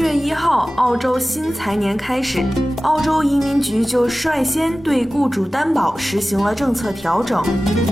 一月一号，澳洲新财年开始，澳洲移民局就率先对雇主担保实行了政策调整，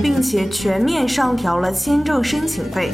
并且全面上调了签证申请费。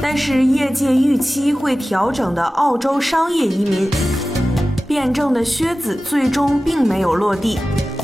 但是，业界预期会调整的澳洲商业移民变证的靴子，最终并没有落地。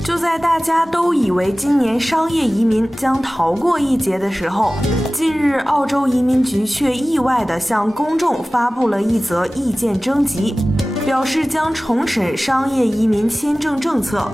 就在大家都以为今年商业移民将逃过一劫的时候，近日澳洲移民局却意外地向公众发布了一则意见征集，表示将重审商业移民签证政策。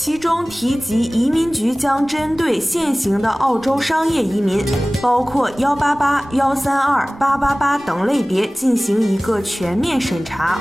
其中提及，移民局将针对现行的澳洲商业移民，包括幺八八、幺三二、八八八等类别进行一个全面审查，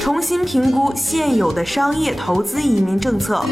重新评估现有的商业投资移民政策。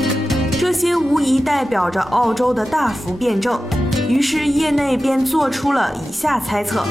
这些无疑代表着澳洲的大幅变政。于是业内便做出了以下猜测：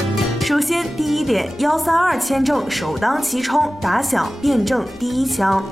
首先，第一点，幺三二签证首当其冲，打响变政第一枪。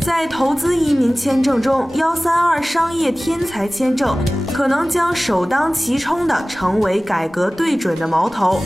在投资移民签证中，幺三二商业天才签证可能将首当其冲地成为改革对准的矛头。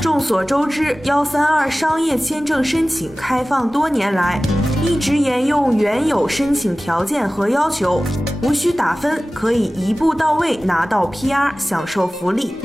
众所周知，幺三二商业签证申请开放多年来，一直沿用原有申请条件和要求，无需打分，可以一步到位拿到 PR，享受福利。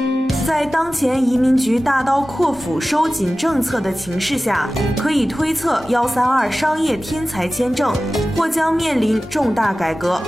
在当前移民局大刀阔斧收紧政策的情势下，可以推测幺三二商业天才签证或将面临重大改革。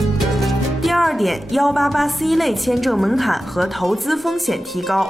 第二点，幺八八 C 类签证门槛和投资风险提高。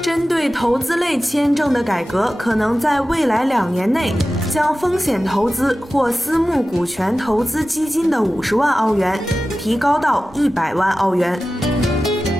针对投资类签证的改革，可能在未来两年内将风险投资或私募股权投资基金的五十万澳元提高到一百万澳元。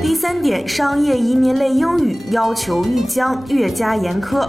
第三点，商业移民类英语要求愈将越加严苛。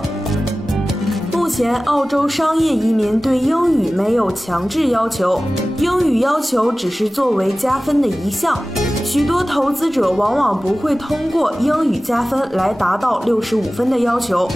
目前，澳洲商业移民对英语没有强制要求，英语要求只是作为加分的一项。许多投资者往往不会通过英语加分来达到六十五分的要求。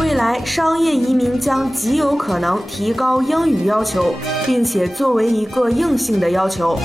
未来，商业移民将极有可能提高英语要求，并且作为一个硬性的要求。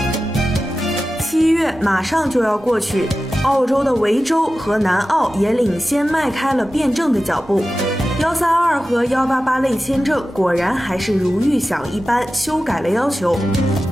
七月马上就要过去，澳洲的维州和南澳也领先迈开了变证的脚步。幺三二和幺八八类签证果然还是如预想一般，修改了要求。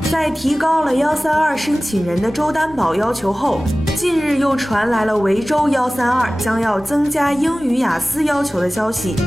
在提高了幺三二申请人的州担保要求后，近日又传来了维州幺三二将要增加英语雅思要求的消息。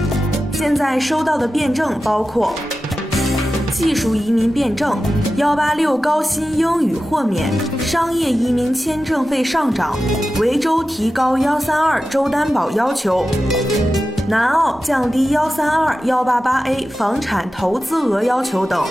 现在收到的变证包括。技术移民变证，幺八六高薪英语豁免，商业移民签证费上涨，维州提高幺三二州担保要求，南澳降低幺三二幺八八 A 房产投资额要求等。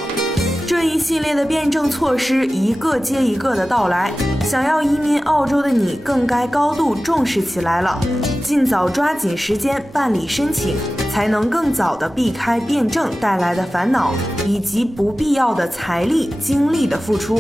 这一系列的变证措施一个接一个的到来，想要移民澳洲的你更该高度重视起来了，尽早抓紧时间办理申请。才能更早的避开变证带来的烦恼，以及不必要的财力、精力的付出。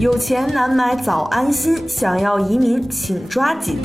有钱难买早安心，想要移民请抓紧。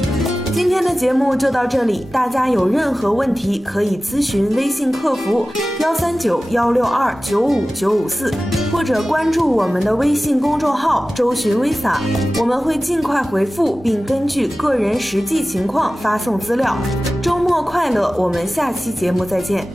今天的节目就到这里，大家有任何问题可以咨询微信客服幺三九幺六二九五九五四，或者关注我们的微信公众号周巡 Visa，我们会尽快回复，并根据个人实际情况发送资料。周末快乐，我们下期节目再见。